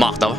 Махдав.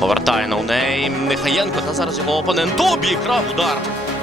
Повертає на неї Михаєнко, та зараз його опонент обіграв удар.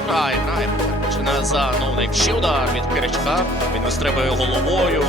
Грає, грає. Починає за ноунейм. Ще удар від Киричка. Він вистрибує головою.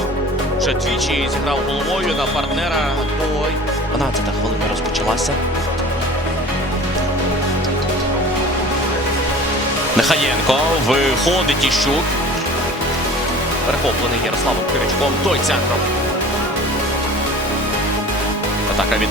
Вже двічі зіграв головою на партнера. Ой. 12 хвилина розпочалася. Михаєнко виходить Іщук. Перехоплений Ярославом Киричком. Той центром. Атака від.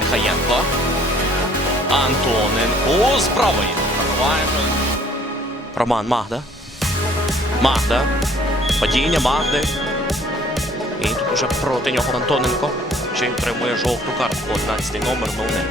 Михаєнко. Антоненко з правої. Роман Магда. Магда. Падіння Магди. І тут уже проти нього Антоненко. Ще й отримує жовту картку. 11 номер ноунейм.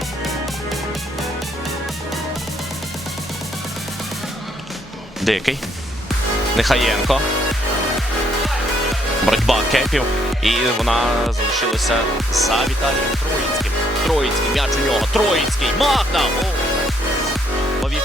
Дикий. Михаєнко. Кепів. І вона залишилася за Віталієм Троїцьким. Троїцький, м'яч у нього. Троїцький. Магда!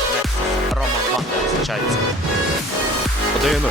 Нексус. Роман Магда визначається. Один.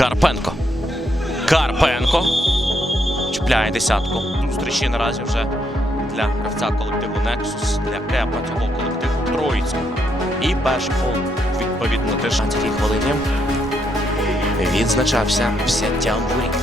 Карпенко. Карпенко. Чіпляє десятку. Зустрічі наразі вже для гравця колективу Nexus, для кепа цього колективу Троїцького. І перший гол відповідно теж на цій хвилині відзначався взяттям воріт.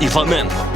Іваненко.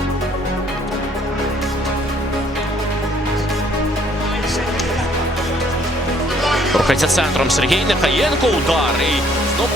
Рухається центром Сергій Нехаєнко. Удар. І знову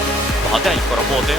багатенько роботи.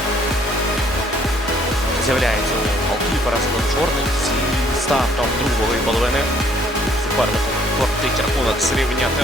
З'являється у голкіпера Чорний зі стартом другої половини. Супернику кортить рахунок зрівняти.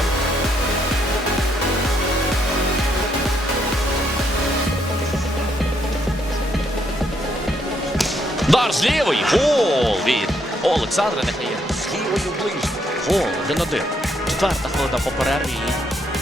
Дар з лівої. Гол від Олександра Нехаєнка. З лівою ближче. Гол 1-1. Четверта хвилина по перерві.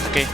Такий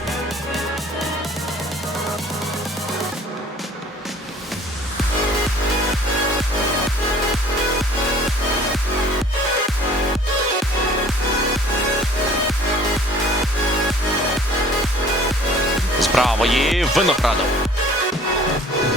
правої Виноградов.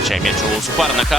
Ще м'яч у суперника.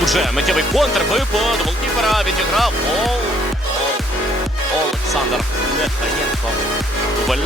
Тут же миттєвий контр, випад, голкіпера відіграв. Гол. Гол. Олександр Нехаєнко. Дубль.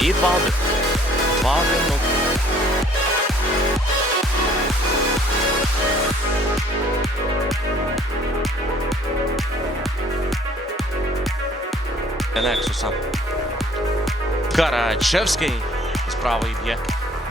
І 2-1. 2-1. Ну, Нексуса. Карачевський з правої б'є.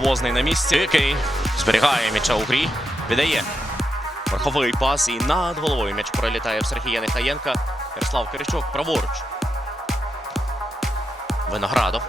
Возний на місці, який зберігає м'яча у грі. Віддає верховий пас і над головою м'яч пролітає в Сергія Нехаєнка. Ярослав Киричок праворуч. Виноградов.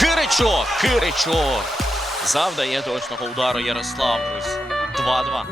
Киричок! Киричок! Завдає точного удару Ярослав, друзі. 2-2.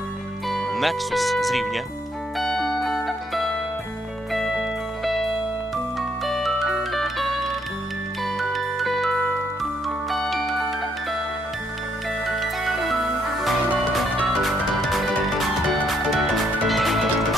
Нексус зрівнює.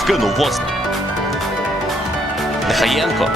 Вкинув возна. Нехаєнко.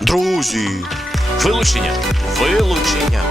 Друзі. Вилучення. Вилучення.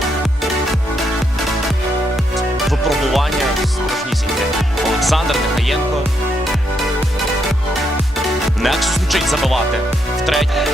Випробування справжнісіньке. Олександр Нехаєнко. Нексус мчить забивати. Втретє.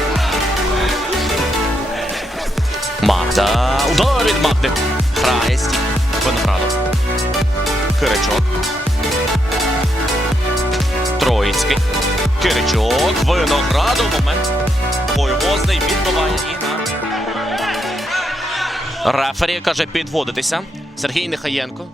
Киричок. Виноградов. Момент. Бойовозний відбиває і на. Рефері каже підводитися. Сергій Нехаєнко.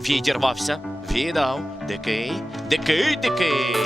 Відірвався. Віддав. Дикий. Дикий, дикий.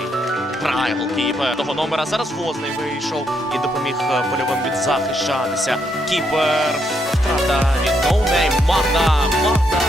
Грає голкіпер. Того номера зараз Возний вийшов і допоміг е, польовим відзахищатися. Кіпер. Втрата від ноунейм. Магда. Магда.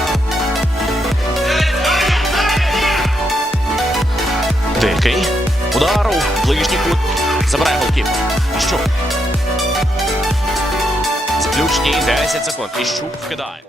Дикий. Удар у ближній кут. Забирає голкіпер. Що? Заключні 10 секунд. Іщук вкидає.